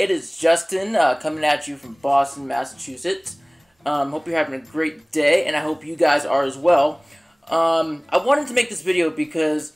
it is Justin uh, coming at you from Boston, Massachusetts. Um, hope you're having a great day, and I hope you guys are as well. Um, I wanted to make this video because,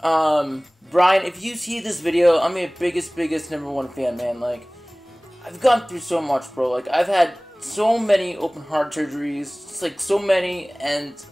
um, Brian, if you see this video, I'm your biggest, biggest number one fan, man. Like, I've gone through so much, bro. Like, I've had so many open heart surgeries, just like so many, and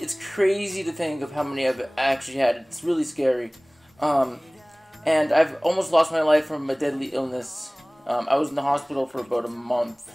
it's crazy to think of how many I've actually had. It's really scary. Um, and I've almost lost my life from a deadly illness. Um, I was in the hospital for about a month,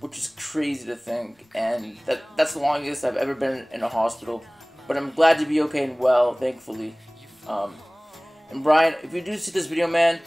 which is crazy to think, and that that's the longest I've ever been in a hospital. But I'm glad to be okay and well, thankfully. Um, and Brian, if you do see this video, man,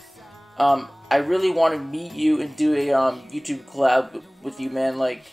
um, I really want to meet you and do a um, YouTube collab with you, man. Like,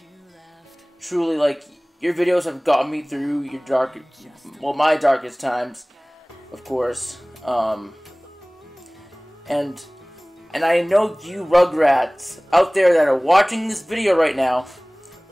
truly, like, your videos have gotten me through your dark, well, my darkest times, of course. Um, and and I know you Rugrats out there that are watching this video right now,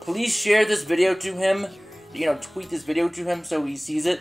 please share this video to him. You know, tweet this video to him so he sees it.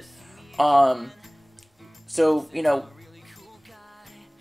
Um, so, you know,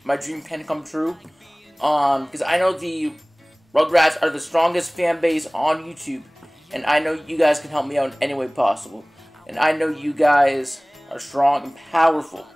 my dream can come true. Um, because I know the Rugrats are the strongest fan base on YouTube. And I know you guys can help me out in any way possible. And I know you guys are strong and powerful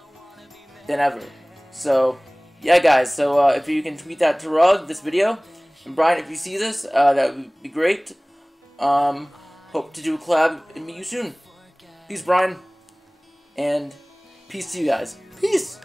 than ever. So, yeah, guys, so uh, if you can tweet that to Rug, this video, and Brian, if you see this, uh, that would be great. Um, hope to do a collab and meet you soon. Peace, Brian, and peace to you guys. Peace!